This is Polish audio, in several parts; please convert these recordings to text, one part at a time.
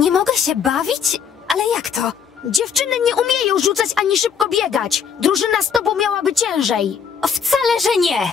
Nie mogę się bawić? Ale jak to? Dziewczyny nie umieją rzucać ani szybko biegać. Drużyna z tobą miałaby ciężej. Wcale, że nie!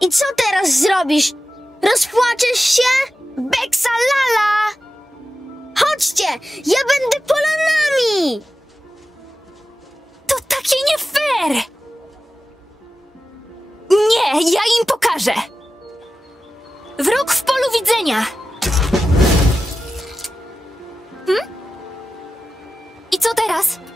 I co teraz zrobisz? Rozpłaczesz się? Beksa lala! Chodźcie, ja będę polanami! To takie nie fair! Nie, ja im pokażę! Wróg w polu widzenia!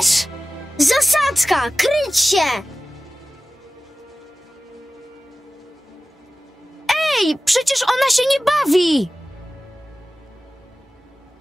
Żyjesz! Zasadzka, kryć się! Ej! Przecież ona się nie bawi!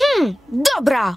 Hmm, dobra.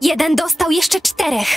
Jeden dostał jeszcze czterech.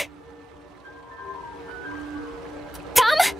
Tam?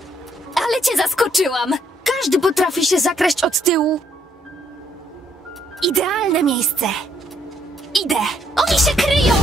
Ale cię zaskoczyłam. Każdy potrafi się zakraść od tyłu. Idealne miejsce. Idę. Oni się kryją!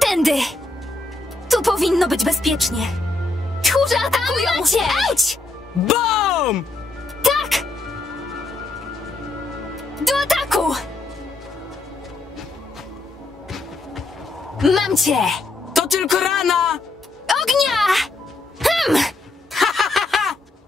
Tędy. Tu powinno być bezpiecznie. Tchórze atakują! Cię! BOM! Tak! Do ataku! Mam cię! To tylko rana! Ognia! Hmm!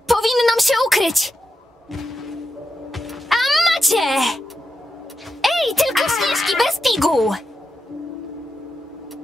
Powinnam się ukryć!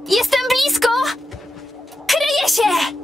Jestem blisko! Kryję się!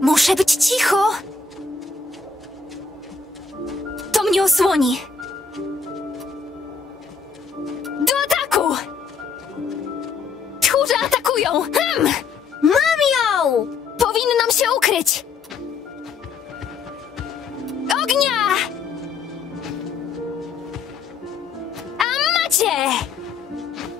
Muszę być cicho! To mnie osłoni! Do ataku! Tchórze atakują! Hmm! Mam ją! Powinnam się ukryć!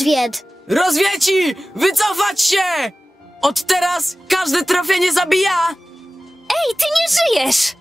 Jesteś rozwied! Rozwieci! Wycofać się! Od teraz każde trafienie zabija! Ej, ty nie żyjesz!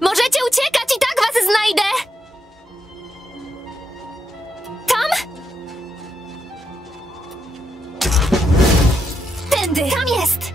Możecie uciekać i tak was znajdę! Tam? Tędy! Tam jest!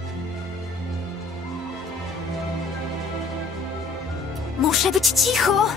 Muszę być cicho!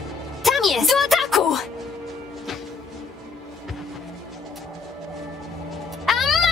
Tam jest! Do ataku!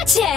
Macie!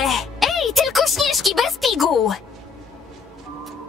Ej, tylko śnieżki bez pigu!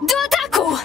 Do ataku!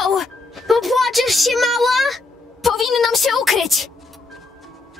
Au! Popłaczesz się, mała? Powinnam się ukryć!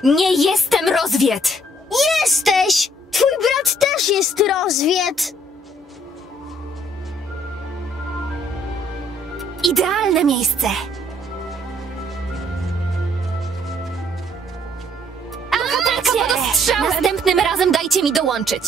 Nie jestem rozwiet! Jesteś! Twój brat też jest rozwied! Idealne miejsce! A Następnym razem dajcie mi dołączyć!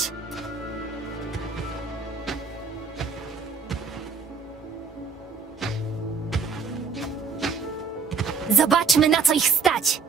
Zobaczmy, na co ich stać!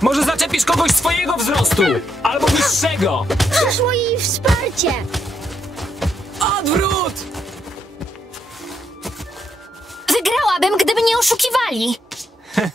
Może zaczepisz kogoś swojego wzrostu! Albo niższego! Przyszło jej wsparcie! Odwrót! Wygrałabym, gdyby nie oszukiwali!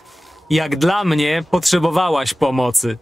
Jak dla mnie, potrzebowałaś pomocy.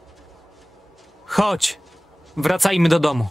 Chodź, wracajmy do domu.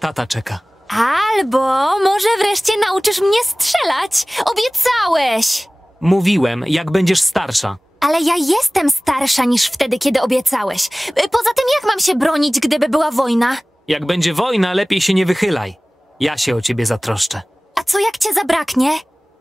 Tata czeka. Albo może wreszcie nauczysz mnie strzelać! Obiecałeś! Mówiłem, jak będziesz starsza. Ale ja jestem starsza niż wtedy, kiedy obiecałeś. Y, Poza tym, jak mam się bronić, gdyby była wojna? Jak będzie wojna, lepiej się nie wychylaj. Ja się o ciebie zatroszczę. A co jak cię zabraknie?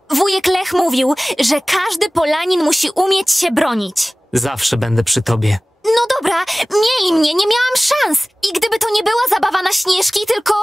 Wujek Lech mówił, że każdy Polanin musi umieć się bronić. Zawsze będę przy tobie. No dobra, mieli mnie, nie miałam szans. I gdyby to nie była zabawa na śnieżki, tylko...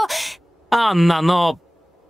Anna, no.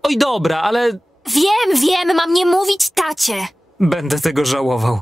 Oj, dobra, ale Wiem, wiem, mam nie mówić tacie. będę tego żałował.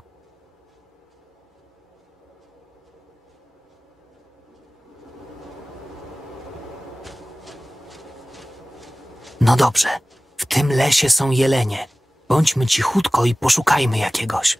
No dobrze. W tym lesie są jelenie. Bądźmy cichutko i poszukajmy jakiegoś.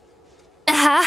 Aha,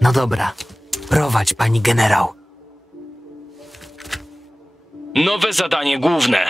No dobra. Prowadź, pani generał. Nowe zadanie główne.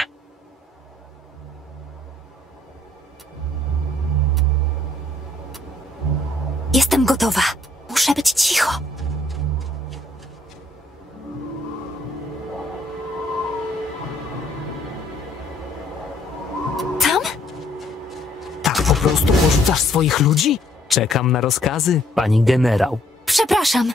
Prostu porzucasz swoich ludzi? Czekam na rozkazy, pani generał. Przepraszam.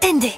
Tędy.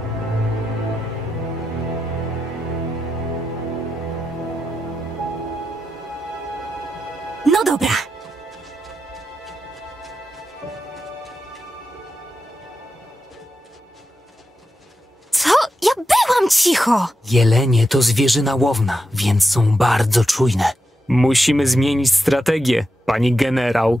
Jelenie to zwierzyna łowna, więc są bardzo czujne. Musimy zmienić strategię, pani generał.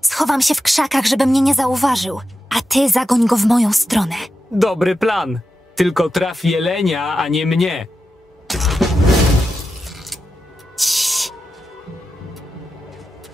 Schowam się w krzakach, żeby mnie nie zauważył, a ty zagoń go w moją stronę. Dobry plan. Tylko traf jelenia, a nie mnie.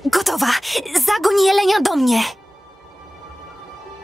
Gotowa. Zagoń jelenia do mnie.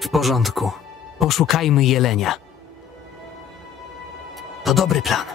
W porządku. Poszukajmy jelenia. To dobry plan.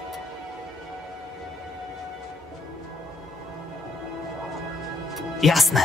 Jasne.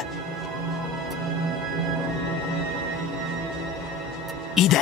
Idę.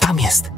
Tam jest.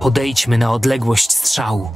Podejdźmy na odległość strzału.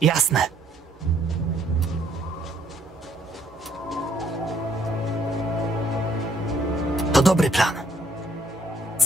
Jasne. To dobry plan.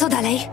Co dalej?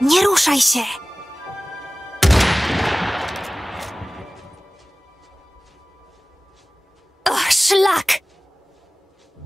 Nie ruszaj się! Och, szlak!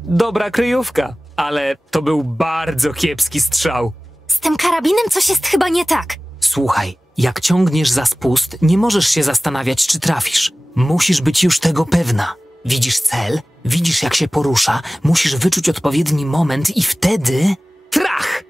Dobra kryjówka, ale to był bardzo kiepski strzał. Z tym karabinem coś jest chyba nie tak. Słuchaj, jak ciągniesz za spust, nie możesz się zastanawiać, czy trafisz. Musisz być już tego pewna. Widzisz cel, widzisz jak się porusza, musisz wyczuć odpowiedni moment i wtedy. Trach!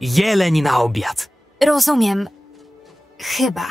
Jeleń na obiad. Rozumiem. Chyba.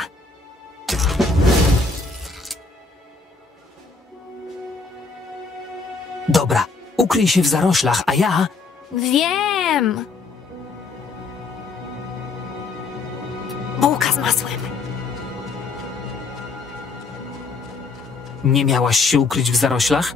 Dobra, ukryj się w zaroślach, a ja. Wiem! Bułka z masłem. Nie miałaś się ukryć w zaroślach?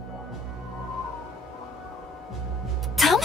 Tam?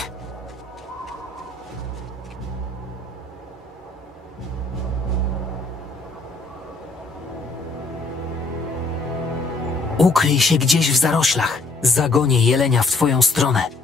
Ukryj się gdzieś w zaroślach. Zagonię jelenia w twoją stronę.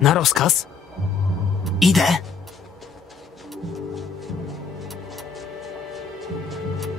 Na rozkaz? Idę.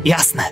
Jasne.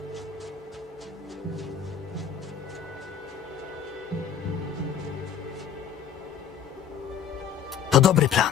To dobry plan.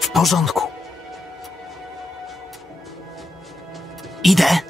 W porządku. Idę.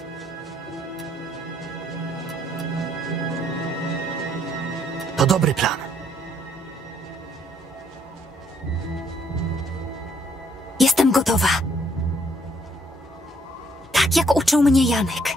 Janek.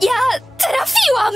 Ja trafiłam!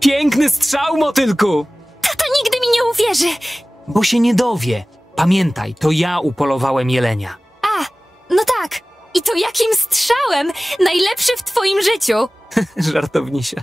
Piękny strzał, motylku! Tata nigdy mi nie uwierzy. Bo się nie dowie. Pamiętaj, to ja upolowałem jelenia. A, no tak. I to jakim strzałem? Najlepszy w twoim życiu. Żartownisia.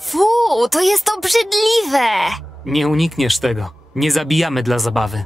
Fu, to jest obrzydliwe. Nie unikniesz tego. Nie zabijamy dla zabawy.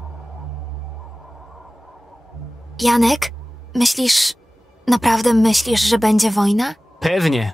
Janek, myślisz, naprawdę myślisz, że będzie wojna? Pewnie.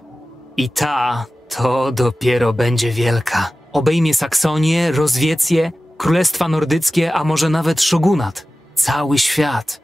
I ta to dopiero będzie wielka. Obejmie Saksonię, Rozwiecję, Królestwa Nordyckie, a może nawet Szogunat. Cały świat.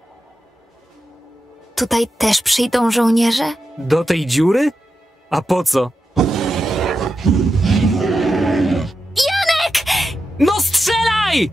Tutaj też przyjdą żołnierze? Do tej dziury? A po co? Janek! No strzelaj!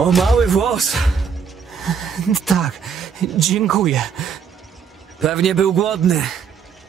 O mały włos! Tak, dziękuję. Pewnie był głodny.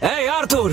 Ej, Artur!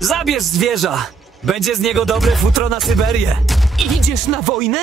Zabierz zwierza! Będzie z niego dobre futro na Syberię. Idziesz na wojnę?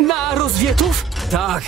Na rozwietów? Tak.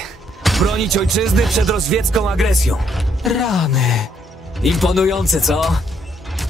Bronić ojczyzny przed rozwiecką agresją. Rany. Imponujące, co?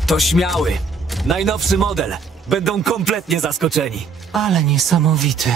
To śmiały. Najnowszy model. Będą kompletnie zaskoczeni. Ale niesamowity.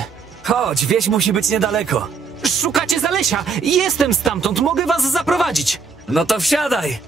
Chodź, wieś musi być niedaleko. Szukacie Zalesia! Jestem stamtąd, mogę was zaprowadzić. No to wsiadaj!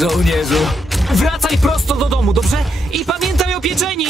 Żołnierzu! Wracaj prosto do domu, dobrze? I pamiętaj o pieczeni!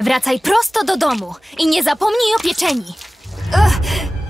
Wracaj prosto do domu i nie zapomnij o pieczeni. Ugh.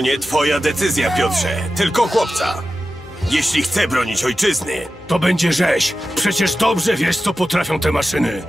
To nie twoja decyzja, Piotrze, tylko chłopca. Jeśli chce bronić ojczyzny, To będzie rzeź. Przecież dobrze wiesz, co potrafią te maszyny.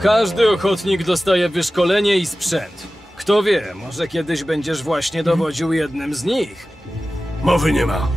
Każdy ochotnik dostaje wyszkolenie i sprzęt. Kto wie, może kiedyś będziesz właśnie dowodził jednym z nich. Mowy nie ma.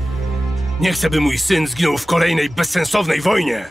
Nie chcę, by mój syn zginął w kolejnej bezsensownej wojnie.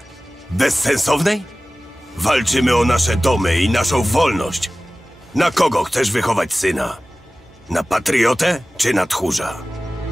bezsensownej? Walczymy o nasze domy i naszą wolność. Na kogo chcesz wychować syna? Na patriotę czy na tchórza?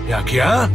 Jak ja?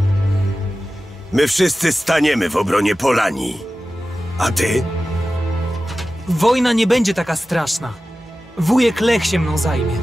My wszyscy staniemy w obronie Polanii. A ty? Wojna nie będzie taka straszna. Wujek Lech się mną zajmie.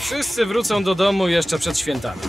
Wszyscy wrócą do domu jeszcze przed świętami.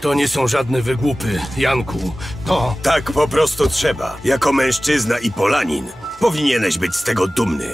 To nie są żadne wygłupy, Janku. To Tak po prostu trzeba. Jako mężczyzna i Polanin powinieneś być z tego dumny.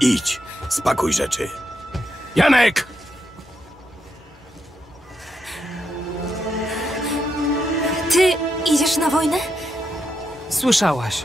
Idź, spakuj rzeczy. Janek! Ty idziesz na wojnę? Słyszałaś.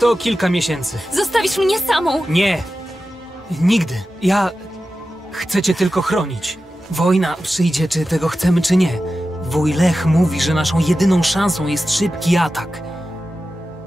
To kilka miesięcy. Zostawisz mnie samą. Nie. Nigdy. Ja chcę cię tylko chronić. Wojna przyjdzie, czy tego chcemy, czy nie. Wuj Lech mówi, że naszą jedyną szansą jest szybki atak.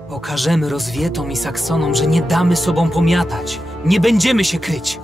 Pokażemy rozwietom i saksonom, że nie damy sobą pomiatać. Nie będziemy się kryć.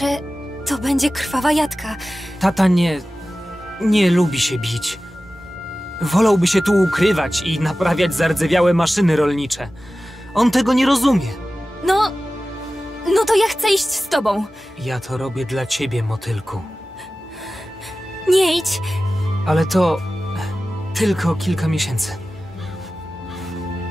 Że to będzie krwawa jadka. Tata nie. nie lubi się bić. Wolałby się tu ukrywać i naprawiać zardzewiałe maszyny rolnicze. On tego nie rozumie. No. No to ja chcę iść z tobą. Ja to robię dla ciebie, motylku. Nie idź. Ale to tylko kilka miesięcy.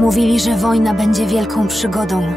Mówili, że wojna będzie wielką przygodą.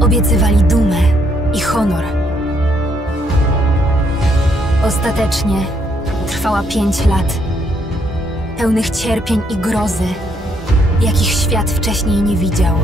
Obiecywali dumę i honor. Ostatecznie trwała pięć lat, pełnych cierpień i grozy, jakich świat wcześniej nie widział.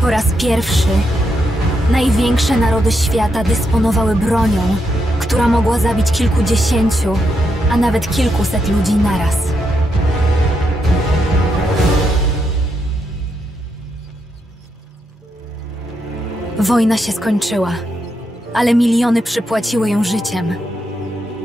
Po raz pierwszy największe narody świata dysponowały bronią, która mogła zabić kilkudziesięciu, a nawet kilkuset ludzi naraz. Wojna się skończyła, ale miliony przypłaciły ją życiem.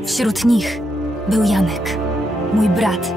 Wśród nich był Janek, mój brat,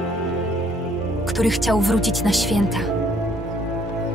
który chciał wrócić na święta,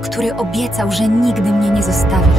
który obiecał, że nigdy mnie nie zostawi.